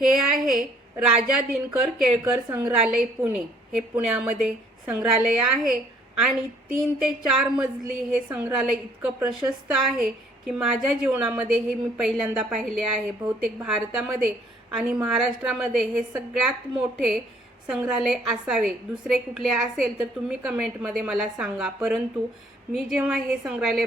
हे आहे राजा दिनकर केळकर संग्रहालय पुणे. हे पुण्यामध्ये संग्रहालय आहे आणि तीन ते चार मजली हे संग्रहालय इतकं प्रशस्त आहे की माझ्या जीवनामध्ये हे मी पहिल्यांदा पाहिले आहे. बहुतेक भारतामध्ये आणि महाराष्ट्रामध्ये हे सगळ्यात मोठे संग्रहालय असावे. दुसरे कुठले असेल तर तुम्ही कमेंटमध्ये मला सांगा. परंतु मी जेव्हा हे संग्रहालय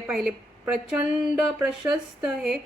पाहिले प्रचंड प्रशस्त हे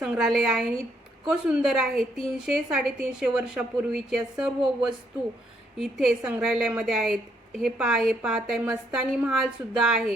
संग्रहालय आहे आणि इतकं सुंदर आहे. तीनशे साडेतीनशे वर्षापूर्वीच्या सर्व वस्तू इथे संग्रहालयामध्ये आहेत. हे पहा हे पाहत आहे मस्तानी महालसुद्धा आहे.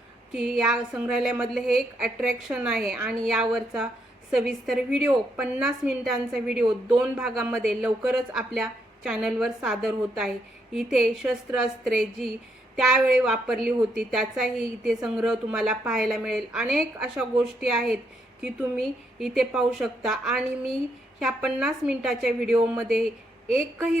की या संग्रहालयामधलं हे एक अट्रॅक्शन आहे. आणि यावरचा सविस्तर व्हिडिओ पन्नास मिनिटांचा व्हिडिओ दोन भागामध्ये लवकरच आपल्या चॅनलवर सादर होत आहे. इथे शस्त्रास्त्रे जी त्यावेळी वापरली होती त्याचाही इथे संग्रह तुम्हाला पाहायला मिळेल. अनेक अशा गोष्टी आहेत की तुम्ही इथे पाहू शकता. आणि मी ह्या पन्नास मिनटाच्या व्हिडिओमध्ये एकही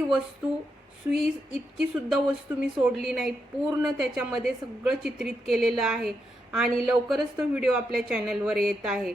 वस्तू सुई इतकी सुद्धा वस्तू मी सोडली नाही. पूर्ण त्याच्यामध्ये सगळं चित्रित केलेलं आहे. आणि लवकरच तो व्हिडिओ आपल्या चॅनलवर येत आहे.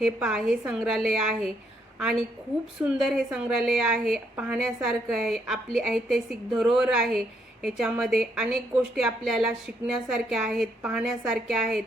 हे पहा हे संग्रहालय आहे. आणि खूप सुंदर हे संग्रहालय आहे. पाहण्यासारखं आहे. आपली ऐतिहासिक धरोहर आहे. याच्यामध्ये अनेक गोष्टी आपल्याला शिकण्यासारख्या आहेत पाहण्यासारख्या आहेत.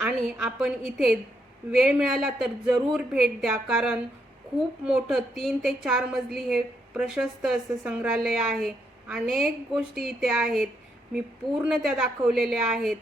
आणि आपण इथे वेळ मिळाला तर जरूर भेट द्या कारण खूप मोठं तीन ते चार मजली हे प्रशस्त असं संग्रहालय आहे. अनेक गोष्टी इथे आहेत. मी पूर्ण त्या दाखवलेल्या आहेत.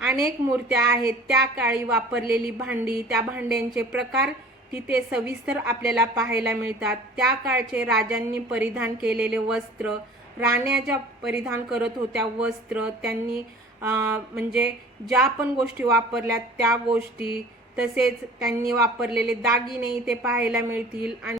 अनेक मूर्त्या आहेत. त्या काळी वापरलेली भांडी त्या भांड्यांचे प्रकार तिथे सविस्तर आपल्याला पाहायला मिळतात. त्या काळचे राजांनी परिधान केलेले वस्त्र राण्या ज्या परिधान करत होत्या वस्त्र त्यांनी म्हणजे ज्या पण गोष्टी वापरल्या त्या गोष्टी तसेच त्यांनी वापरलेले दागिने इथे पाहायला मिळतील आणि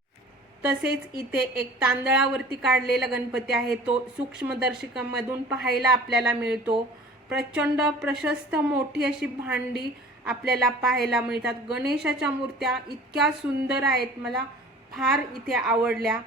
तसेच इथे एक तांदळावरती काढलेला गणपती आहे तो सूक्ष्मदर्शकामधून पाहायला आपल्याला मिळतो. प्रचंड प्रशस्त मोठी अशी भांडी आपल्याला पाहायला मिळतात. गणेशाच्या मूर्त्या इतक्या सुंदर आहेत मला फार इथे आवडल्या.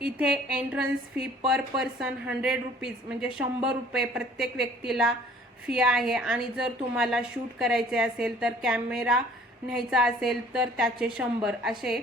इथे entrance fee per person hundred rupees म्हणजे शंभर रुपये प्रत्येक व्यक्तीला फी आहे. आणि जर तुम्हाला शूट करायचे असेल तर कॅमेरा न्यायचा असेल तर त्याचे शंभर असे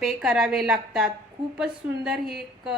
पे करावे लागतात. खूपच सुंदर ही एक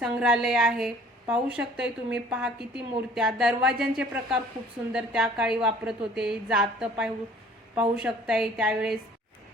संग्रहालय आहे. पाहू शकताय तुम्ही पहा किती मूर्त्या. दरवाज्यांचे प्रकार खूप सुंदर त्या काळी वापरत होते. जात पाहू पाहू शकताय त्यावेळेस.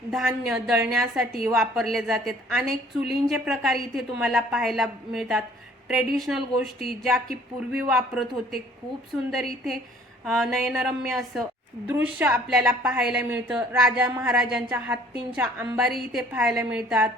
धान्य दळण्यासाठी वापरले जातात. अनेक चुलींचे प्रकार इथे तुम्हाला पाहायला मिळतात. ट्रेडिशनल गोष्टी ज्या की पूर्वी वापरत होते. खूप सुंदर इथे नयनरम्य असं दृश्य आपल्याला पाहायला मिळतं. राजा महाराजांच्या हत्तींच्या अंबारी इथे पाहायला मिळतात.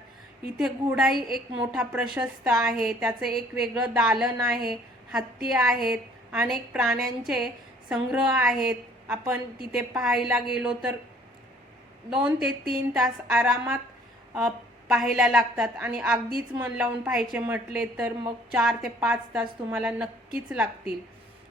इथे घोडाही एक मोठा प्रशस्त आहे. त्याचं एक वेगळं दालन आहे हत्ती आहेत अनेक प्राण्यांचे संग्रह आहेत. आपण तिथे पाहायला गेलो तर दोन ते तीन तास आरामात पाहायला लागतात आणि अगदीच मन लावून पाहायचे म्हटले तर मग चार ते पाच तास तुम्हाला नक्कीच लागतील.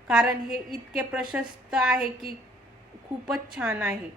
कारण हे इतके प्रशस्त आहे की खूपच छान आहे.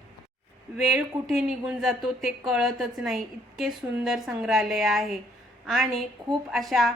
वेळ कुठे निघून जातो ते कळतच नाही. इतके सुंदर संग्रहालय आहे. आणि खूप अशा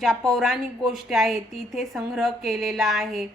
ज्या पौराणिक गोष्टी आहेत तिथे संग्रह केलेला आहे.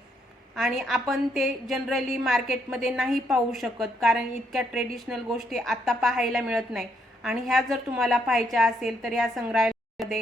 आणि आपण ते जनरली मार्केटमध्ये नाही पाहू शकत. कारण इतक्या ट्रेडिशनल गोष्टी आत्ता पाहायला मिळत नाही. आणि ह्या जर तुम्हाला पाहायच्या असेल तर या संग्रहालयामध्ये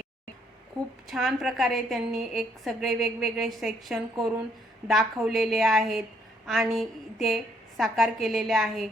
खूप छान प्रकारे त्यांनी एक सगळे वेगवेगळे सेक्शन करून दाखवलेले आहेत आणि ते साकार केलेले आहे.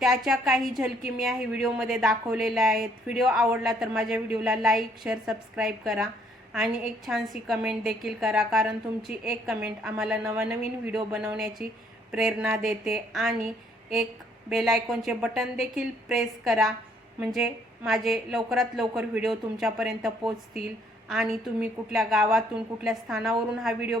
त्याच्या काही झलकी मी ह्या व्हिडिओमध्ये दाखवलेल्या आहेत. व्हिडिओ आवडला तर माझ्या व्हिडिओला लाईक शेअर सबस्क्राईब करा आणि एक छानशी कमेंट देखील करा कारण तुमची एक कमेंट आम्हाला नवनवीन व्हिडिओ बनवण्याची प्रेरणा देते. आणि एक बेल आयकॉनचे बटन देखील प्रेस करा. म्हणजे माझे लवकरात लवकर व्हिडिओ तुमच्यापर्यंत पोचतील. आणि तुम्ही कुठल्या गावातून कुठल्या स्थानावरून हा व्हिडिओ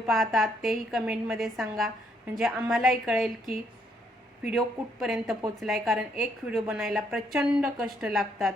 पाहतात तेही कमेंटमध्ये सांगा. म्हणजे आम्हालाही कळेल की व्हिडिओ कुठपर्यंत पोचला आहे कारण एक व्हिडिओ बनायला प्रचंड कष्ट लागतात.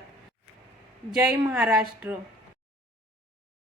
जय महाराष्ट्र.